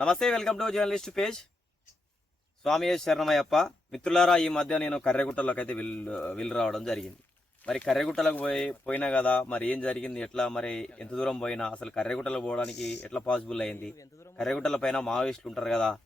నమస్తే welcome to journalist page. Swami శరణమయ్యప్ప. మిత్రులారా ఈ మధ్య నేను కర్రెగుట్టలోకి అయితే విల్ వెళ్ళి రావడం జరిగింది. మరి కర్రెగుట్టలకు పోయి పోయినా కదా మరి ఏం జరిగింది ఎట్లా మరి ఎంత దూరం పోయినా అసలు కర్రెగుట్టలకు పోవడానికి ఎట్లా పాసిబుల్ అయింది? కర్రెగుట్టల పైన మావోయిస్టులు ఉంటారు కదా.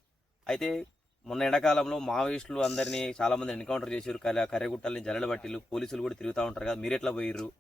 అయితే మొన్న ఎండాకాలంలో మావోయిస్టులు అందరినీ చాలామంది ఎన్కౌంటర్ చేశారు కర్రె- కర్రెగుట్టల్ని జల్లెడ పట్టిలు పోలీసులు కూడా తిరుగుతూ ఉంటారు కదా. మీరు ఎట్లా పోయిర్రు?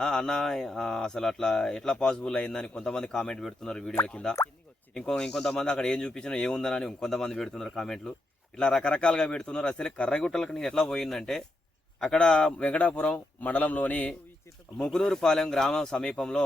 ఆ, అన్న అసలు అట్లా ఎట్లా పాసిబుల్ అయిందని కొంతమంది కామెంట్ పెడుతున్నారు వీడియోల కింద. ఇంకో ఇంకొంతమంది అక్కడ ఏం చూపించినా ఏముందని ఇంకొంతమంది పెడుతున్నారు కామెంట్లు. ఇట్లా రకరకాలుగా పెడుతున్నారు. అసలు కర్రగుట్టలకు నేను ఎట్లా పోయిందంటే అక్కడ వెంకటాపురం మండలంలోని ముగునూరుపాలెం గ్రామం సమీపంలో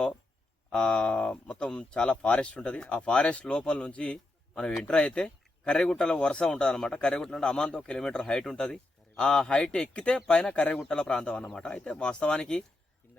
మొత్తం చాలా ఫారెస్ట్ ఉంటుంది. ఆ ఫారెస్ట్ లోపల నుంచి మనం ఎంటర్ అయితే కర్రెగుట్టల వరుస ఉంటుంది అనమాట కర్రెగుట్టల అంటే అమాంతో కిలోమీటర్ హైట్ ఉంటుంది. ఆ హైట్ ఎక్కితే పైన కర్రెగుట్టల ప్రాంతం అన్నమాట. అయితే వాస్తవానికి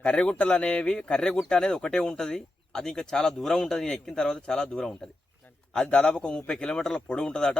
కర్రెగుట్టలు అనేవి కర్రెగుట్ట అనేది ఒకటే ఉంటుంది. అది ఇంకా చాలా దూరం ఉంటుంది. నేను ఎక్కిన తర్వాత చాలా దూరం ఉంటుంది. అది దాదాపు ఒక ముప్పై కిలోమీటర్ల పొడవు ఉంటుందట.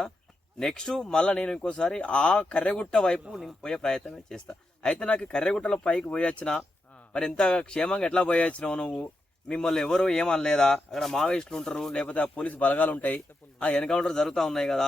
నెక్స్ట్ మళ్ళీ నేను ఇంకోసారి ఆ కర్రెగుట్ట వైపు నేను పోయే ప్రయత్నమే చేస్తా. అయితే నాకు కర్రెగుట్టల పైకి పోయొచ్చిన మరి ఎంత క్షేమంగా ఎట్లా పోయొచ్చినావు నువ్వు? మిమ్మల్ని ఎవరు ఏమనలేదా? అక్కడ మావోయిస్టులు ఉంటారు లేకపోతే ఆ పోలీసు బలగాలు ఉంటాయి. ఆ ఎన్కౌంటర్ జరుగుతూ ఉన్నాయి కదా.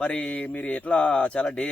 మరి మీరు ఎట్లా చాలా డే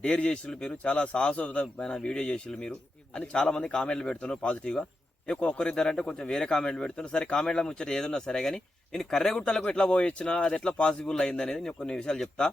డేర్ చేసిళ్ళు మీరు? చాలా సాహసమైన వీడియో చేసిళ్ళు మీరు? అని చాలా మంది కామెంట్లు పెడుతున్నారు పాజిటివ్గా. ఎక్కువ ఒక్కరిద్దరంటే కొంచెం వేరే కామెంట్లు పెడుతున్నా సరే కామెంట్ల ముచ్చట ఏదన్నా సరే కానీ నేను కర్రెగుట్టలకు ఎట్లా పోయొచ్చినా అది ఎట్లా పాసిబుల్ అయింది అనేది నేను కొన్ని విషయాలు చెప్తా.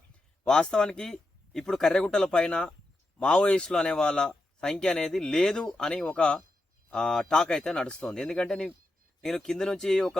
వాస్తవానికి ఇప్పుడు కర్రెగుట్టల పైన మావోయిస్టులు అనే వాళ్ళ సంఖ్య అనేది లేదు అని ఒక టాక్ అయితే నడుస్తుంది. ఎందుకంటే నేను నేను కింద నుంచి ఒక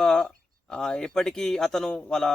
ఎప్పటికీ అతను వాళ్ళ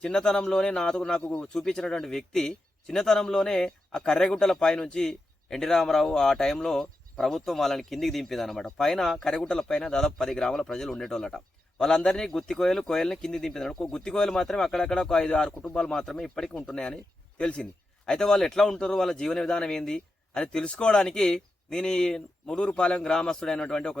చిన్నతనంలోనే నాకు నాకు చూపించినటువంటి వ్యక్తి చిన్నతనంలోనే ఆ కర్రెగుట్టల పై నుంచి ఎన్టీ రామారావు ఆ టైంలో ప్రభుత్వం వాళ్ళని కిందికి దింపింది అనమాట పైన కరగుట్టల పైన దాదాపు పది గ్రామాల ప్రజలు ఉండేటోళ్ళట. వాళ్ళందరినీ గుత్తి కోయలు కోయల్ని కింది దింపింది ఒక గుత్తి కోయలు మాత్రమే అక్కడక్కడ ఒక ఐదు ఆరు కుటుంబాలు మాత్రమే ఇప్పటికీ ఉంటున్నాయని తెలిసింది. అయితే వాళ్ళు ఎట్లా ఉంటారు? వాళ్ళ జీవన విధానం ఏంది? అని తెలుసుకోవడానికి నేను ఈ ముడూరుపాలెం గ్రామస్తుడైనటువంటి ఒక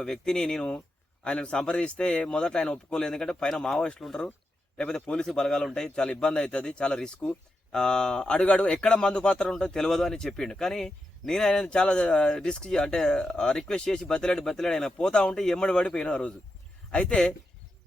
వ్యక్తిని నేను ఆయనను సంప్రదిస్తే మొదట ఆయన ఒప్పుకోలేదు. ఎందుకంటే పైన మావోయిస్టులు ఉంటారు లేకపోతే పోలీసు బలగాలు ఉంటాయి చాలా ఇబ్బంది అవుతుంది చాలా రిస్క్. అడుగడు ఎక్కడ మందు పాత్ర ఉంటుందో తెలియదు అని చెప్పిండు. కానీ నేను ఆయన చాలా రిస్క్ అంటే రిక్వెస్ట్ చేసి బతిలాడి బతిలాడి ఆయన పోతా ఉంటే ఎమ్మడి పడిపోయిన ఆ రోజు. అయితే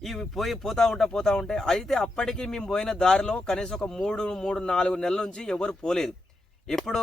ఇవి పోయి పోతా ఉంటా పోతా ఉంటే అయితే అప్పటికి మేము పోయిన దారిలో కనీసం ఒక మూడు మూడు నాలుగు నెలల నుంచి ఎవరు పోలేదు. ఎప్పుడు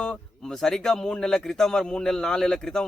సరిగ్గా మూడు నెలల క్రితం మరి మూడు నెలల నాలుగు నెలల క్రితం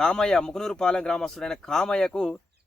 కామయ్య ముకునూరు పాలెం గ్రామస్తుడైన కామయ్యకు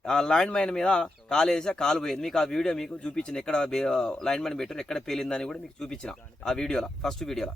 ఆ ల్యాండ్ మైన్ మీద కాలేసి ఆ కాలు పోయింది. మీకు ఆ వీడియో మీకు చూపించిన ఎక్కడ ల్యాండ్ మైన్ పెట్టారు ఎక్కడ పేలిందని కూడా మీకు చూపించిన ఆ వీడియోలో ఫస్ట్ వీడియోలో.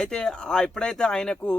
అయితే ఆ ఎప్పుడైతే ఆయనకు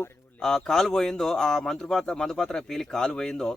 కాలు పోయిందో ఆ మంత్రుపాత్ర మందుపాత్ర పేలి కాలు పోయిందో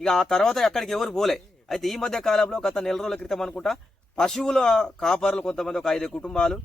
ఇక ఆ తర్వాత ఎక్కడికి ఎవరు పోలే. అయితే ఈ మధ్య కాలంలో గత నెల రోజుల క్రితం అనుకుంటా పశువుల కాపరులు కొంతమంది ఒక ఐదు కుటుంబాలు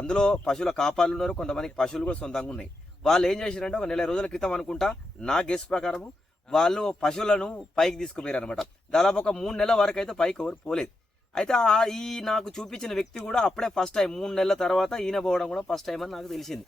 అందులో పశువుల కాపర్లు ఉన్నారు కొంతమందికి పశువులు కూడా సొంతంగా ఉన్నాయి. వాళ్ళు ఏం చేశారంటే ఒక నెల రోజుల క్రితం అనుకుంటా నా గెస్ ప్రకారము వాళ్ళు పశువులను పైకి తీసుకుపోయారు అనమాట దాదాపు ఒక మూడు నెలల వరకు అయితే పైకి ఎవరు పోలేదు. అయితే ఆ ఈ నాకు చూపించిన వ్యక్తి కూడా అప్పుడే ఫస్ట్ టైం మూడు నెలల తర్వాత ఈయన పోవడం కూడా ఫస్ట్ టైం అని నాకు తెలిసింది.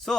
సో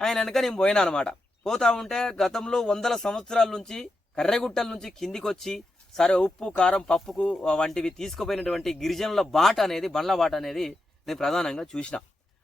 ఆయన వెనక నేను పోయినా అనమాట పోతా ఉంటే గతంలో వందల సంవత్సరాల నుంచి కర్రెగుట్టల నుంచి కిందికి వచ్చి సరే ఉప్పు కారం పప్పుకు వంటివి తీసుకుపోయినటువంటి గిరిజనుల బాట అనేది బండ్ల బాట అనేది నేను ప్రధానంగా చూసిన.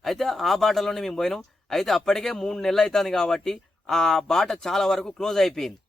అయితే ఆ బాటలోనే మేము పోయినాం. అయితే అప్పటికే మూడు నెలలు అవుతుంది కాబట్టి ఆ బాట చాలా వరకు క్లోజ్ అయిపోయింది.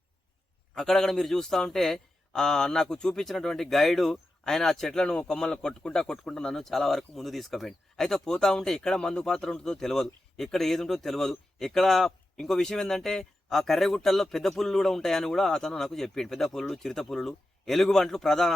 అక్కడక్కడ మీరు చూస్తూ ఉంటే నాకు చూపించినటువంటి గైడు ఆయన ఆ చెట్లను కొమ్మలను కొట్టుకుంటా కొట్టుకుంటా నన్ను చాలా వరకు ముందు తీసుకుపోయింది అయితే పోతా ఉంటే ఎక్కడ మందు పాత్ర ఉంటుందో తెలియదు. ఎక్కడ ఏది ఉంటుందో తెలియదు. ఎక్కడ ఇంకో విషయం ఏంటంటే ఆ కర్రెగుట్టల్లో పెద్ద పులులు కూడా ఉంటాయని కూడా అతను నాకు చెప్పిండు. పెద్ద పులులు చిరుత పులులు ఎలుగుబంట్లు ప్రధాన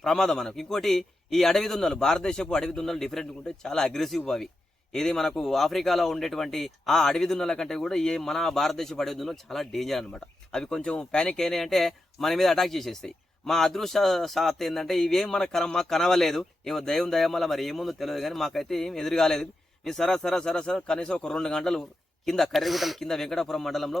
ప్రమాదం మనకు. ఇంకోటి ఈ అడవి దుందలు భారతదేశపు అడవి దుందలు డిఫరెంట్ ఉంటే చాలా అగ్రెసివ్ అవి. ఇది మనకు ఆఫ్రికాలో ఉండేటువంటి ఆ అడవి దున్నల కంటే కూడా ఏ మన భారతదేశపు అడవి దున్నలు చాలా డేంజర్ అనమాట అవి కొంచెం ప్యానిక్ అయినాయి అంటే మన మీద అటాక్ చేసేస్తాయి. మా అదృష్ట సాత్ ఏంటంటే ఇవేం మన కన మాకు కనవలేదు ఏమో దైవం దయం వల్ల మరి ఏముందో తెలియదు కానీ మాకైతే ఏం ఎదురుగాలేదు. కాలేదు సరా సరా సరా సరా కనీసం ఒక రెండు గంటలు కింద కర్రెగుట్టల కింద వెంకటాపురం మండలంలో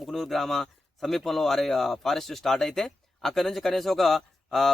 ముకునూరు గ్రామ సమీపంలో అరే ఫారెస్ట్ స్టార్ట్ అయితే అక్కడ నుంచి కనీసం ఒక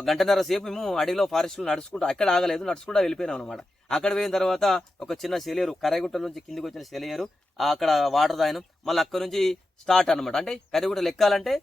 గంటన్నర సేపు మేము అడవిలో ఫారెస్ట్లో నడుచుకుంటూ అక్కడ ఆగలేదు నడుచుకుంటూ వెళ్ళిపోయినాం అనమాట అక్కడ పోయిన తర్వాత ఒక చిన్న సెలియరు కర్రగుట్ట నుంచి కిందికి వచ్చిన సెలియరు అక్కడ వాటర్ తాగినాం. మళ్ళీ అక్కడ నుంచి స్టార్ట్ అనమాట అంటే కర్రగుట్టలు ఎక్కాలంటే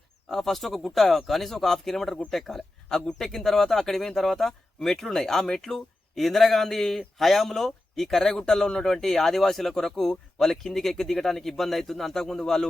ఫస్ట్ ఒక గుట్ట కనీసం ఒక హాఫ్ కిలోమీటర్ గుట్ట ఎక్కాలి. ఆ గుట్ట ఎక్కిన తర్వాత అక్కడికి పోయిన తర్వాత మెట్లు ఉన్నాయి ఆ మెట్లు ఇందిరాగాంధీ హయాంలో ఈ కర్రగుట్టల్లో ఉన్నటువంటి ఆదివాసుల కొరకు వాళ్ళు కిందికి ఎక్కి దిగడానికి ఇబ్బంది అవుతుంది. అంతకుముందు వాళ్ళు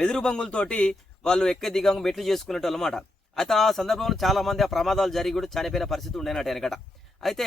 వెదురు బంగులతోటి వాళ్ళు ఎక్కి దిగ మెట్లు చేసుకునేటోళ్ళు అనమాట అయితే ఆ సందర్భంలో చాలా మంది ఆ ప్రమాదాలు జరిగి కూడా చనిపోయిన పరిస్థితి ఉండేనట వెనకట. అయితే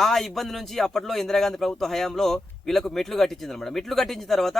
ఆ ఇబ్బంది నుంచి అప్పట్లో ఇందిరాగాంధీ ప్రభుత్వ హయాంలో వీళ్ళకు మెట్లు కట్టించింది అనమాట మెట్లు కట్టించిన తర్వాత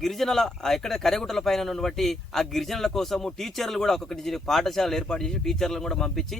గిరిజనుల ఎక్కడ కరెగుట్టల పైన ఉన్నటువంటి ఆ గిరిజనుల కోసము టీచర్లు కూడా ఒక్కొక్కటి పాఠశాలలు ఏర్పాటు చేసి టీచర్లను కూడా పంపించి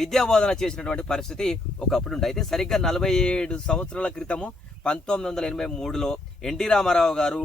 విద్యా బోధన చేసినటువంటి పరిస్థితి ఒకప్పుడు ఉండే అయితే సరిగ్గా నలభై ఏడు సంవత్సరాల క్రితము పంతొమ్మిది వందల ఎనభై మూడులో ఎన్టీ రామారావు గారు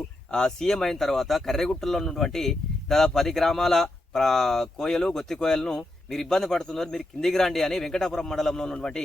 సీఎం అయిన తర్వాత కర్రెగుట్టలో ఉన్నటువంటి దాదాపు పది గ్రామాల ప్రా- కోయలు గొత్తి కోయలను మీరు ఇబ్బంది పడుతున్నారు మీరు కిందికి రండి అని వెంకటాపురం మండలంలో ఉన్నటువంటి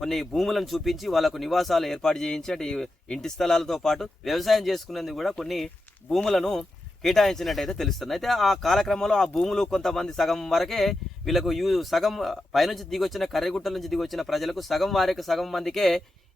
కొన్ని భూములను చూపించి వాళ్ళకు నివాసాలు ఏర్పాటు చేయించి అంటే ఇంటి స్థలాలతో పాటు వ్యవసాయం చేసుకునేందుకు కూడా కొన్ని భూములను కేటాయించినట్టయితే తెలుస్తుంది. అయితే ఆ కాలక్రమంలో ఆ భూములు కొంతమంది సగం వరకే వీళ్ళకు యూ సగం పైనుంచి దిగొచ్చిన కర్రెగుట్టల నుంచి దిగొచ్చిన ప్రజలకు సగం వారికి సగం మందికే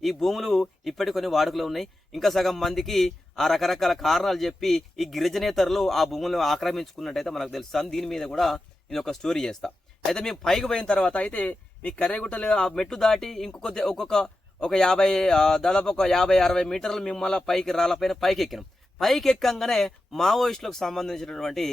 ఈ భూములు ఇప్పటి కొన్ని వాడుకలో ఉన్నాయి. ఇంకా సగం మందికి ఆ రకరకాల కారణాలు చెప్పి ఈ గిరిజనేతరులు ఆ భూములను ఆక్రమించుకున్నట్టయితే మనకు తెలుస్తుంది. దీని మీద కూడా నేను ఒక స్టోరీ చేస్తా. అయితే మేము పైకి పోయిన తర్వాత అయితే ఈ కర్రెగుట్టలు ఆ మెట్టు దాటి ఇంకొక ఒక్కొక్క ఒక యాభై దాదాపు ఒక యాభై అరవై మీటర్లు మిమ్మల్ని పైకి రాళ్ళపైన పైకి ఎక్కినాం పైకి ఎక్కంగానే మావోయిస్టులకు సంబంధించినటువంటి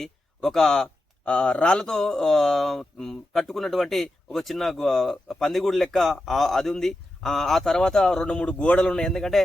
ఒక రాళ్ళతో కట్టుకున్నటువంటి ఒక చిన్న గో- పందిగూడు లెక్క అది ఉంది. ఆ తర్వాత రెండు మూడు గోడలు ఉన్నాయి. ఎందుకంటే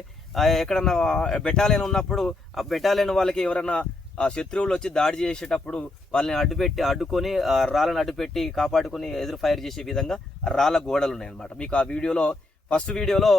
ఎక్కడన్నా బెటాలియన్ ఉన్నప్పుడు ఆ బెటాలియన్ వాళ్ళకి ఎవరన్నా ఆ శత్రువులు వచ్చి దాడి చేసేటప్పుడు వాళ్ళని అడ్డుపెట్టి అడ్డుకొని రాళ్ళని అడ్డుపెట్టి కాపాడుకొని ఎదురు ఫైర్ చేసే విధంగా రాళ్ళ గోడలు ఉన్నాయి అనమాట మీకు ఆ వీడియోలో ఫస్ట్ వీడియోలో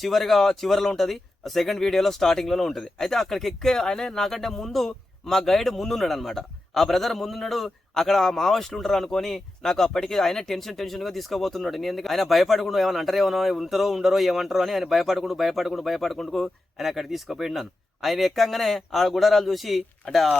చివరిగా చివరిలో ఉంటుంది సెకండ్ వీడియోలో స్టార్టింగ్లో ఉంటుంది. అయితే అక్కడికి ఎక్కే ఆయన నాకంటే ముందు మా గైడ్ ముందున్నాడు అనమాట ఆ బ్రదర్ ముందున్నాడు అక్కడ ఆ మావోయిస్టులు ఉంటారు అనుకొని నాకు అప్పటికి ఆయన టెన్షన్ టెన్షన్గా తీసుకోబోతున్నాడు నేను ఎందుకు ఆయన భయపడకుండా ఏమైనా అంటారు ఏమైనా ఉంటారో ఉండరో ఏమంటారో అని ఆయన భయపడకుండా భయపడకుండా భయపడకుండా ఆయన అక్కడ తీసుకుపోయినాను ఆయన ఎక్కంగానే ఆ గుడారాలు చూసి అంటే ఆ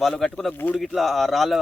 వాళ్ళు కట్టుకున్న గూడు గిట్ల ఆ రాళ్ళ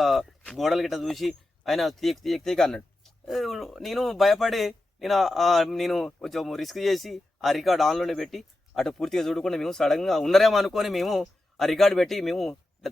గోడలు గిట్ల చూసి ఆయన తీయక తీయక తీక అన్నాడు. నేను భయపడి నేను నేను కొంచెం రిస్క్ చేసి ఆ రికార్డ్ ఆన్లోనే పెట్టి అటు పూర్తిగా చూడకుండా మేము సడన్గా ఉండరేమో అనుకొని మేము ఆ రికార్డు పెట్టి మేము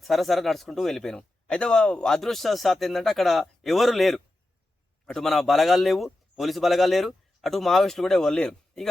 సరసర నడుచుకుంటూ వెళ్ళిపోయినాం. అయితే అదృష్ట సాత్ ఏంటంటే అక్కడ ఎవరు లేరు. అటు మన బలగాలు లేవు పోలీసు బలగాలు లేరు అటు మావోయిస్టులు కూడా ఎవరు లేరు. ఇక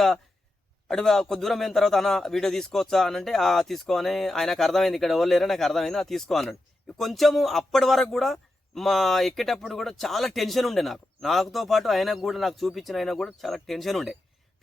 అటు కొద్ది దూరం అయిన తర్వాత అన్న వీడియో తీసుకోవచ్చా అని అంటే ఆ తీసుకో అని ఆయనకు అర్థమైంది ఇక్కడ ఎవరు లేరు నాకు అర్థమైంది ఆ తీసుకో అన్నాడు. కొంచెము అప్పటి వరకు కూడా మా ఎక్కేటప్పుడు కూడా చాలా టెన్షన్ ఉండే నాకు. నాకుతో పాటు ఆయనకు కూడా నాకు చూపించిన ఆయన కూడా చాలా టెన్షన్ ఉండే.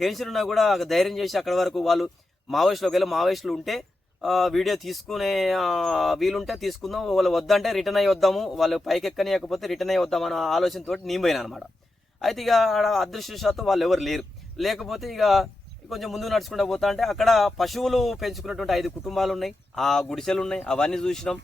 టెన్షన్ ఉన్నా కూడా ధైర్యం చేసి అక్కడ వరకు వాళ్ళు మావోయిస్టులు ఒకవేళ మావోయిస్టులు ఉంటే వీడియో తీసుకునే వీలుంటే తీసుకుందాం. వాళ్ళు వద్దంటే రిటర్న్ అయ్యి వద్దాము. వాళ్ళు పైకి ఎక్కనియకపోతే రిటర్న్ అయ్యి వద్దాం అన్న ఆలోచనతో నేను పోయినా అనమాట అయితే ఇక ఆడ అదృష్టశాతం వాళ్ళు ఎవరు లేరు. లేకపోతే ఇక కొంచెం ముందుకు నడుచుకుంటూ పోతా అంటే అక్కడ పశువులు పెంచుకున్నటువంటి ఐదు కుటుంబాలు ఉన్నాయి. ఆ గుడిసెలు ఉన్నాయి. అవన్నీ చూసినాం.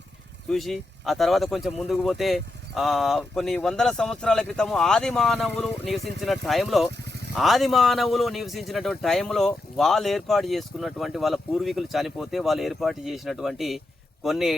చూసి ఆ తర్వాత కొంచెం ముందుకు పోతే కొన్ని వందల సంవత్సరాల క్రితం ఆది మానవులు నివసించిన టైంలో ఆది మానవులు నివసించినటువంటి టైంలో వాళ్ళు ఏర్పాటు చేసుకున్నటువంటి వాళ్ళ పూర్వీకులు చనిపోతే వాళ్ళు ఏర్పాటు చేసినటువంటి కొన్ని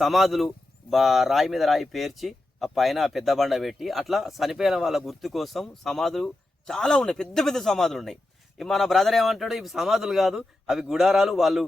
సమాధులు బా రాయి మీద రాయి పేర్చి ఆ పైన పెద్ద బండ పెట్టి అట్లా చనిపోయిన వాళ్ళ గుర్తు కోసం సమాధులు చాలా ఉన్నాయి. పెద్ద పెద్ద సమాధులు ఉన్నాయి. మన బ్రదర్ ఏమంటాడు ఇవి సమాధులు కాదు అవి గుడారాలు. వాళ్ళు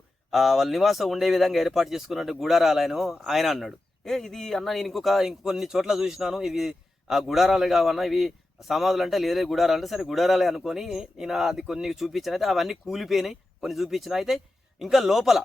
వాళ్ళ నివాసం ఉండే విధంగా ఏర్పాటు చేసుకున్నట్టు గుడారాలు ఆయన ఆయన అన్నాడు. ఏ ఇది అన్న నేను ఇంకొక ఇంకొన్ని చోట్ల చూసినాను. ఇవి ఆ గుడారాలు కావన్నా ఇవి సమాధులు అంటే లేదు గుడారాలు అంటే సరే గుడారాలే అనుకొని నేను అది కొన్ని చూపించిన. అయితే అవన్నీ కూలిపోయినాయి కొన్ని చూపించిన. అయితే ఇంకా లోపల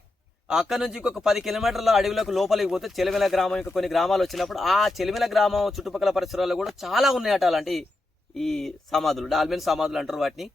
అక్కడ నుంచి ఇంకొక పది కిలోమీటర్ల అడవిలోకి లోపలికి పోతే చెలిమిల గ్రామం ఇంకా కొన్ని గ్రామాలు వచ్చినప్పుడు ఆ చెలిమిల గ్రామం చుట్టుపక్కల పరిసరాల్లో కూడా చాలా ఉన్నాయట అలాంటి ఈ సమాధులు. డాల్మెన్ సమాధులు అంటారు వాటిని.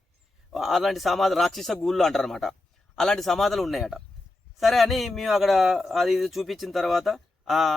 అలాంటి సమాధులు రాక్షస గూళ్ళు అంటారు అనమాట అలాంటి సమాధులు ఉన్నాయట. సరే అని మేము అక్కడ అది ఇది చూపించిన తర్వాత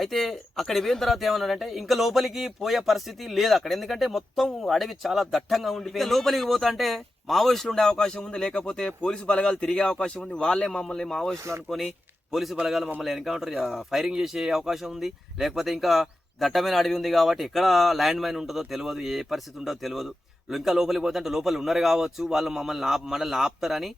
అయితే అక్కడ పోయిన తర్వాత ఏమన్నాడంటే ఇంకా లోపలికి పోయే పరిస్థితి లేదు అక్కడ. ఎందుకంటే మొత్తం అడవి చాలా దట్టంగా ఉండిపోయి లోపలికి పోతా అంటే మావోయిస్టులు ఉండే అవకాశం ఉంది. లేకపోతే పోలీసు బలగాలు తిరిగే అవకాశం ఉంది. వాళ్ళే మమ్మల్ని మావోయిస్టులు అనుకొని పోలీసు బలగాలు మమ్మల్ని ఎన్కౌంటర్ ఫైరింగ్ చేసే అవకాశం ఉంది. లేకపోతే ఇంకా దట్టమైన అడవి ఉంది కాబట్టి ఎక్కడ ల్యాండ్ మైన్ ఉంటుందో తెలియదు. ఏ పరిస్థితి ఉంటుందో తెలియదు. ఇంకా లోపలికి పోతే అంటే లోపల ఉన్నారు కావచ్చు. వాళ్ళు మమ్మల్ని ఆప్ మనల్ని ఆపుతారని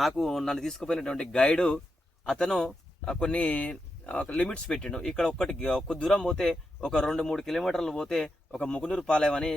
నాకు నన్ను తీసుకుపోయినటువంటి గైడు అతను కొన్ని లిమిట్స్ పెట్టిండు. ఇక్కడ ఒక్కటి ఒక దూరం పోతే ఒక రెండు మూడు కిలోమీటర్లు పోతే ఒక ముకునూరు పాలెం అని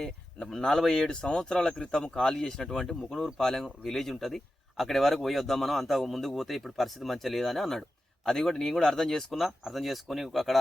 నలభై ఏడు సంవత్సరాల క్రితం ఖాళీ చేసినటువంటి ముకునూరు పాలెం విలేజ్ ఉంటుంది. అక్కడి వరకు పోయి వద్దాం మనం అంత ముందుకు పోతే ఇప్పుడు పరిస్థితి మంచిగా లేదని అన్నాడు. అది కూడా నేను కూడా అర్థం చేసుకున్నా. అర్థం చేసుకొని అక్కడ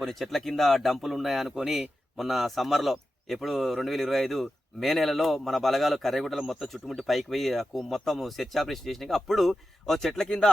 కొన్ని చెట్ల కింద డంపులు ఉన్నాయనుకొని మొన్న సమ్మర్లో ఎప్పుడు రెండు వేల ఇరవై ఐదు మే నెలలో మన బలగాలు కర్రగుట్టలు మొత్తం చుట్టుముట్టి పైకి పోయి మొత్తం సెర్చ్ ఆపరేషన్ చేసినాక అప్పుడు ఓ చెట్ల కింద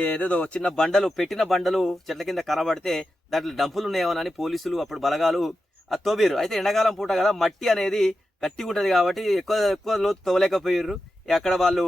ఏదేదో చిన్న బండలు పెట్టిన బండలు చెట్ల కింద కనబడితే దాంట్లో డంపులు ఉన్నాయేమోనని పోలీసులు అప్పుడు బలగాలు. ఆ తోబీరు అయితే ఎండాకాలం పూట కదా మట్టి అనేది గట్టిగా ఉంటుంది కాబట్టి ఎక్కువ ఎక్కువ లోతు తోలేకపోయారు అక్కడ వాళ్ళు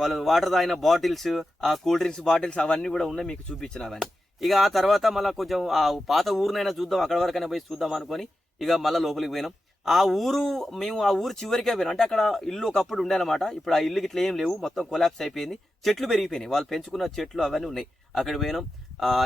వాళ్ళు వాటర్ తాగిన బాటిల్స్ ఆ కూల్ డ్రింక్స్ బాటిల్స్ అవన్నీ కూడా ఉన్నాయి మీకు చూపించిన అవన్నీ. ఇక ఆ తర్వాత మళ్ళీ కొంచెం ఆ పాత ఊరినైనా చూద్దాం అక్కడ వరకైనా పోయి చూద్దాం అనుకొని ఇక మళ్ళీ లోపలికి పోయినాం. ఆ ఊరు మేము ఆ ఊరు చివరికే పోయినాం. అంటే అక్కడ ఇల్లు ఒకప్పుడు ఉండేనమాట. ఇప్పుడు ఆ ఇల్లు ఇట్లా ఏం లేవు. మొత్తం కొలాప్స్ అయిపోయింది. చెట్లు పెరిగిపోయినాయి. వాళ్ళు పెంచుకున్న చెట్లు అవన్నీ ఉన్నాయి. అక్కడ పోయినాం.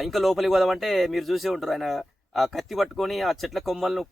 ఇంకా లోపలికి పోదామంటే మీరు చూసే ఉంటారు. ఆయన ఆ కత్తి పట్టుకొని ఆ చెట్ల కొమ్మలను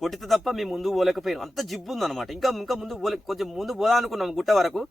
కొట్టితే తప్ప మేము ముందు పోలేకపోయినాం. అంత జిబ్బు ఉందన్నమాట. ఇంకా ఇంకా ముందు పోలే కొంచెం ముందు పోదా అనుకున్నాం గుట్ట వరకు.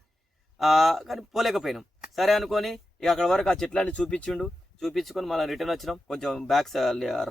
కానీ పోలేకపోయినాం. సరే అనుకొని ఇక అక్కడ వరకు ఆ చెట్లన్నీ చూపించిండు. చూపించుకొని మళ్ళీ రిటర్న్ వచ్చినాం. కొంచెం బ్యాక్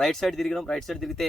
రైట్ సైడ్ తిరిగినాం. రైట్ సైడ్ తిరిగితే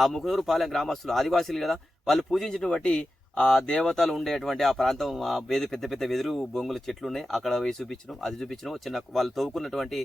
ఆ ముగ్గురు పాలెం గ్రామస్తులు ఆదివాసీలు కదా వాళ్ళు పూజించినటువంటి ఆ దేవతలు ఉండేటువంటి ఆ ప్రాంతం ఆ పెద్ద పెద్ద వెదురు బొంగుల చెట్లు ఉన్నాయి అక్కడ అవి చూపించడం అది చూపించడం చిన్న వాళ్ళు తవ్వుకున్నటువంటి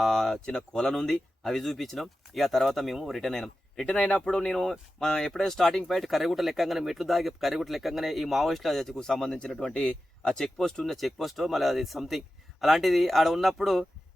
ఆ చిన్న కొలనుంది అవి చూపించినాం. ఇక తర్వాత మేము రిటర్న్ అయినాం. రిటర్న్ అయినప్పుడు నేను మా ఎప్పుడైతే స్టార్టింగ్ పాయింట్ కర్రెగుట్ట లెక్కగానే మెట్లు దాగి కర్రెగుట్ట లెక్కగానే ఈ మావోయిస్టులకు సంబంధించినటువంటి ఆ చెక్ పోస్ట్ ఉన్న చెక్ పోస్ట్ మళ్ళీ అది సంథింగ్ అలాంటిది ఆడ ఉన్నప్పుడు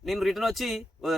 నేను రిటర్న్ వచ్చి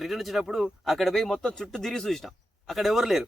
రిటర్న్ వచ్చినప్పుడు అక్కడ పోయి మొత్తం చుట్టూ తిరిగి చూసిన. అక్కడ ఎవరు లేరు.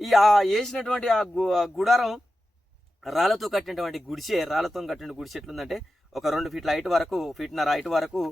ఈ ఆ వేసినటువంటి ఆ గుడారం రాళ్ళతో కట్టినటువంటి గుడిసె రాళ్ళతో కట్టిన గుడిసె ఎట్లుందంటే ఒక రెండు ఫీట్ల హైట్ వరకు ఫీట్నర హైట్ వరకు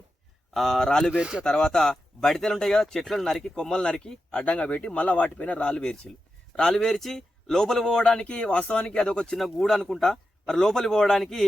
రాళ్ళు పేర్చి ఆ తర్వాత బడితెలు ఉంటాయి కదా చెట్లను నరికి కొమ్మలు నరికి అడ్డంగా పెట్టి మళ్ళీ వాటిపైన రాళ్ళు పేర్చిలు రాళ్ళు పేర్చి లోపలి పోవడానికి వాస్తవానికి అది ఒక చిన్న గూడు అనుకుంటా. మరి లోపలి పోవడానికి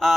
ఆ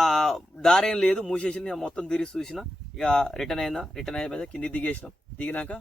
దారేం లేదు మూసేసిన మొత్తం తిరిగి చూసిన ఇక రిటర్న్ అయినా రిటర్న్ అయిపోయిన కింది దిగేసినాం. దిగినాక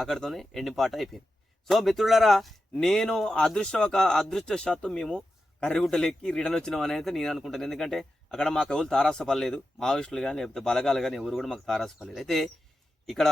అక్కడతోనే ఎండిపాట అయిపోయింది. సో మిత్రులారా నేను అదృష్ట ఒక అదృష్టశాత్తు మేము కర్రగుట్టలెక్కి రిటర్న్ వచ్చినాం అని అయితే నేను అనుకుంటాను. ఎందుకంటే అక్కడ మాకు ఎవరు తారాసపడలేదు. మావోయిస్టులు కానీ లేకపోతే బలగాలు కానీ ఎవరు కూడా మాకు తారాసపడలేదు. అయితే ఇక్కడ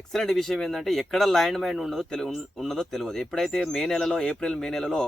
ఎక్సలెంట్ విషయం ఏంటంటే ఎక్కడ ల్యాండ్ మైన్ ఉండదో తెలి ఉన్నదో తెలియదు ఎప్పుడైతే మే నెలలో ఏప్రిల్ మే నెలలో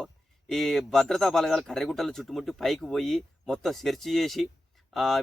ఈ భద్రతా బలగాలు కర్రెగుట్టలు చుట్టుముట్టి పైకి పోయి మొత్తం సెర్చ్ చేసి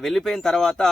వెళ్ళిపోయిన తర్వాత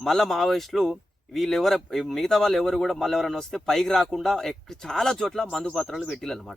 మళ్ళీ మావోయిస్టులు వీళ్ళెవరు మిగతా వాళ్ళు ఎవరు కూడా మళ్ళీ ఎవరైనా వస్తే పైకి రాకుండా ఎక్కడ చాలా చోట్ల మందు పాత్రలు పెట్టిల్లనమాట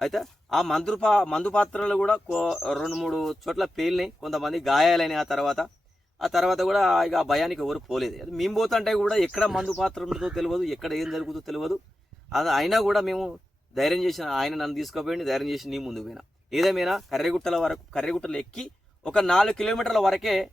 అయితే ఆ మందు పా మందు పాత్రలు కూడా కో- రెండు మూడు చోట్ల పేలినాయి. కొంతమంది గాయాలైనాయి ఆ తర్వాత. ఆ తర్వాత కూడా ఇక ఆ భయానికి ఎవరు పోలేదు. అది మేము పోతుంటే కూడా ఎక్కడ మందు పాత్ర ఉంటుందో తెలియదు ఎక్కడ ఏం జరుగుతుందో తెలియదు. అది అయినా కూడా మేము ధైర్యం చేసిన ఆయన నన్ను తీసుకుపోయింది ధైర్యం చేసి నీ ముందు పోయినా. ఏదేమైనా కర్రెగుట్టల వరకు కర్రెగుట్టలు ఎక్కి ఒక నాలుగు కిలోమీటర్ల వరకే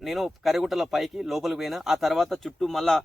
నేను కరిగుట్టల పైకి లోపలికి పోయినా ఆ తర్వాత చుట్టూ మళ్ళా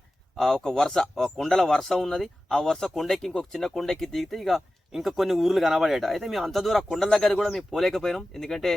ఒక వరుస కొండల వరుస ఉన్నది. ఆ వరుస కొండెక్కి ఇంకొక చిన్న కొండెక్కి దిగితే ఇక ఇంకా కొన్ని ఊర్లు కనబడేట. అయితే మేము అంత దూరం కొండల దగ్గర కూడా మేము పోలేకపోయినాం. ఎందుకంటే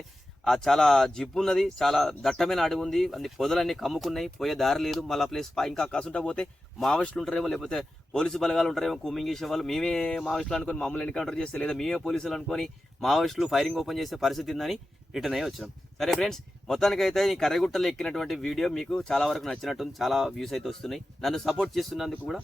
ఆ చాలా జిప్పు ఉన్నది చాలా దట్టమైన అడవి ఉంది అన్ని పొదలన్నీ కమ్ముకున్నాయి పోయే దారి లేదు మళ్ళీ ప్లేస్ ఇంకా కాసుంటా పోతే మావోయిస్టులు ఉంటారేమో లేకపోతే పోలీసు బలగాలు ఉంటారేమో కూమింగ్ చేసే వాళ్ళు మేమే మావోయిస్టులు అనుకొని మమ్మల్ని ఎన్కౌంటర్ చేస్తే లేదా మేమే పోలీసులు అనుకొని మావోయిస్టులు ఫైరింగ్ ఓపెన్ చేసే పరిస్థితి ఉందని రిటర్న్ అయ్యి వచ్చినాం. సరే ఫ్రెండ్స్ మొత్తానికైతే ఈ కర్రెగుట్టలో ఎక్కినటువంటి వీడియో మీకు చాలా వరకు నచ్చినట్టుంది చాలా వ్యూస్ అయితే వస్తున్నాయి. నన్ను సపోర్ట్ చేస్తున్నందుకు కూడా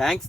థ్యాంక్స్